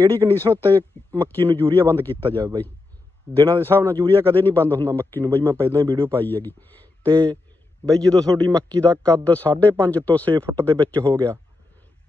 ਕਿਹੜੀ ਕੰਡੀਸ਼ਨ ਉੱਤੇ ਮੱਕੀ ਨੂੰ ਯੂਰੀਆ ਬੰਦ ਕੀਤਾ ਜਾਵੇ ਬਾਈ? ਦਿਨਾਂ ਦੇ ਹਿਸਾਬ ਨਾਲ ਯੂਰੀਆ ਕਦੇ ਨਹੀਂ ਬੰਦ ਹੁੰਦਾ ਮੱਕੀ ਨੂੰ ਬਾਈ, ਮੈਂ ਪਹਿਲਾਂ ਹੀ ਵੀਡੀਓ ਪਾਈ ਹੈਗੀ। ਤੇ ਬਾਈ ਜਦੋਂ ਤੁਹਾਡੀ ਮੱਕੀ ਦਾ ਕੱਦ 5.5 ਤੋਂ 6 ਫੁੱਟ ਦੇ ਵਿੱਚ ਹੋ ਗਿਆ,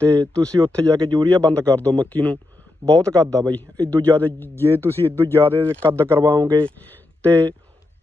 ਤੇ ਤੁਸੀਂ ਉੱਥੇ ਜਾ ਕੇ ਯੂਰੀਆ ਬੰਦ ਕਰ ਦਿਓ ਮੱਕੀ ਨੂੰ। ਬਹੁਤ ਕੱਦ ਆ ਬਾਈ। ਇਦੋਂ ਜ਼ਿਆਦਾ ਜੇ ਤੁਸੀਂ ਇਦੋਂ ਜ਼ਿਆਦਾ ਕੱਦ ਕਰਵਾਓਗੇ, ਤੇ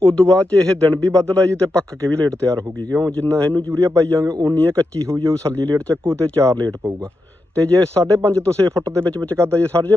ਉਦੋਂ ਬਾਅਦ ਚ ਇਹ ਦਿਨ ਵੀ ਵੱਧ ਲਾਈ ਤੇ ਪੱਕ ਕੇ ਵੀ ਲੇਟ ਤਿਆਰ ਹੋਊਗੀ ਕਿਉਂ? ਜਿੰਨਾ ਇਹਨੂੰ ਯੂਰੀਆ ਪਾਈ ਜਾਵਾਂਗੇ ਉਨੀ ਇਹ ਕੱਚੀ ਹੋਈ ਜਾਊ ਸੱਲੀ ਲੇਟ ਚੱਕੂ ਤੇ ਚਾਰ ਲੇਟ ਪਊਗਾ। ਤੇ ਜੇ 5.5 ਤੋਂ 6 ਫੁੱਟ ਦੇ ਵਿੱਚ ਵਿੱਚ ਕੱਦ ਆ ਜੇ ਸਾਢੇ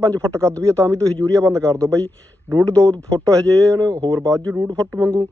5.5 ਫੁੱਟ ਕੱਦ ਵੀ ਹੈ ਤਾਂ ਵੀ ਤੁਸੀਂ ਯੂਰੀਆ ਬੰਦ ਕਰ ਦਿਓ ਬਾਈ। ਡੂਢ 2 ਫੁੱਟ ਹਜੇ ਹੋਰ ਬਾਅਦ ਜੂ ਡੂਢ ਫੁੱਟ ਮੰਗੂ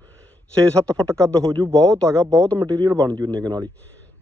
6-7 ਫੁੱਟ ਕੱਦ ਹੋ ਜੂ, ਬਹੁਤ ਹੈਗਾ, ਬਹੁਤ ਮਟੀਰੀਅਲ ਬਣ ਜੂ ਇੰਨੇ ਕੁ ਨਾਲ ਹੀ।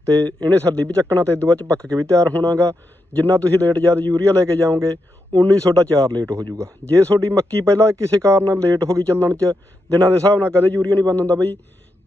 ਤੇ ਇਹਨੇ ਸਰਦੀ ਵੀ ਚੱਕਣਾ ਤੇ ਇਦੋਂ ਬਾਅਦ ਚ ਪੱਕ ਕੇ ਵੀ ਤਿਆਰ ਹੋਣਾਗਾ। ਜਿੰਨਾ ਤੁਸੀਂ ਲੇਟ ਜਦ ਯੂਰੀਆ ਲੈ ਕੇ ਜਾਓਗੇ, ਉਨੀ ਤੁਹਾਡਾ ਚਾਰ ਲੇਟ ਹੋ ਜਾਊਗਾ ਜੇ ਤੁਹਾਡੀ ਮੱਕੀ ਪਹਿਲਾਂ ਕਿਸੇ ਕਾਰਨ ਲੇਟ ਹੋ ਗਈ ਚੱਲਣ ਚ, ਦਿਨਾਂ ਦੇ ਹਿਸਾਬ ਨਾਲ ਕਦੇ ਯੂਰੀਆ ਨਹੀਂ ਬੰਦ ਹੁੰਦਾ ਬਈ।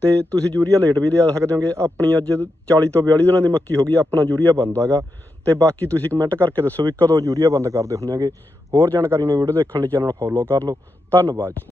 ਤੇ ਤੁਸੀਂ ਯੂਰੀਆ ਲੇਟ ਵੀ ਲਿਆ ਸਕਦੇ ਹੋਗੇ। ਆਪਣੀ ਅੱਜ 40 ਤੋਂ 42 ਦਿਨਾਂ ਦੀ ਮੱਕੀ ਹੋ ਗਈ, ਆਪਣਾ ਯੂਰੀਆ ਬੰਦਾਗਾ ਤੇ ਬਾਕੀ ਤੁਸੀਂ ਕਮੈਂਟ ਕਰਕੇ ਦੱਸੋ ਵੀ ਕਦੋਂ ਯੂਰੀਆ ਬੰਦ ਕਰਦੇ ਹੁੰਦੇ ਹੈਗੇ ਹੋਰ ਜਾਣਕਾਰੀ ਨੇ ਵੀਡੀਓ ਦੇਖਣ ਲਈ ਚੈਨਲ ਫੋਲੋ ਕਰ ਲਓ। ਧੰਨਵਾਦ ਜੀ।